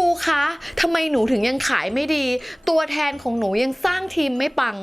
รูคะทำไมหนูถึงยังขายไม่ดี ตัวแทนของหนูยังสร้างทีมไม่ปัง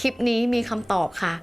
คลิปนี้มีคำตอบค่ะ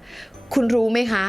คุณรู้ไหมคะ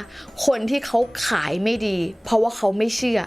คนที่เขาขายไม่ดี เพราะว่าเขาไม่เชื่อ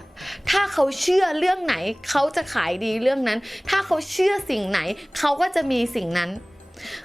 ถ้าเขาเชื่อเรื่องไหน เขาจะขายดีเรื่องนั้น ถ้าเขาเชื่อสิ่งไหน เขาก็จะมีสิ่งนั้น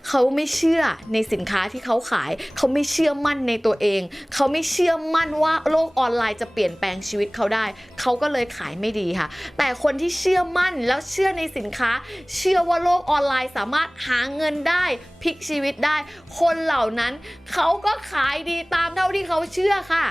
เขาไม่เชื่อในสินค้าที่เขาขาย เขาไม่เชื่อมั่นในตัวเอง เขาไม่เชื่อมั่นว่าโลกออนไลน์จะเปลี่ยนแปลงชีวิตเขาได้ เขาก็เลยขายไม่ดีค่ะ แต่คนที่เชื่อมั่นแล้วเชื่อในสินค้า เชื่อว่าโลกออนไลน์สามารถหาเงินได้พลิกชีวิตได้ คนเหล่านั้นเขาก็ขายดีตามเท่าที่เขาเชื่อค่ะ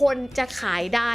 คนจะขายได้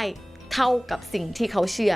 เท่ากับสิ่งที่เขาเชื่อ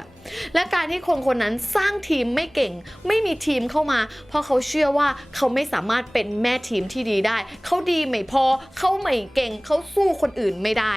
และการที่คนคนนั้นสร้างทีมไม่เก่ง ไม่มีทีมเข้ามา เพราะเขาเชื่อว่าเขาไม่สามารถเป็นแม่ทีมที่ดีได้ เขาดีไม่พอ เขาไม่เก่ง เขาสู้คนอื่นไม่ได้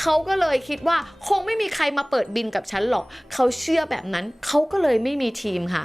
เขาก็เลยคิดว่าคงไม่มีใครมาเปิดบินกับฉันหรอก เขาเชื่อแบบนั้น เขาก็เลยไม่มีทีมค่ะ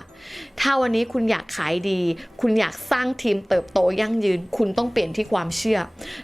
ถ้าวันนี้คุณอยากขายดี คุณอยากสร้างทีมเติบโตยั่งยืน คุณต้องเปลี่ยนที่ความเชื่อ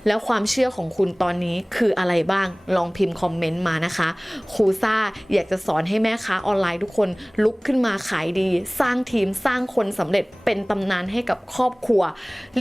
แล้วความเชื่อของคุณตอนนี้คืออะไรบ้าง ลองพิมพ์คอมเมนต์มานะคะ ครูซ่าอยากจะสอนให้แม่ค้าออนไลน์ทุกคนลุกขึ้นมาขายดี สร้างทีมสร้างคนสำเร็จเป็นตำนานให้กับครอบครัว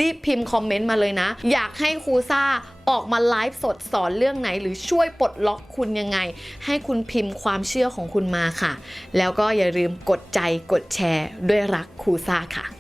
รีบพิมพ์คอมเมนต์มาเลยนะ อยากให้ครูซ่าออกมาไลฟ์สดสอนเรื่องไหน หรือช่วยปลดล็อกคุณยังไง ให้คุณพิมพ์ความเชื่อของคุณมาค่ะ แล้วก็อย่าลืมกดใจกดแชร์ด้วยรักครูซ่าค่ะ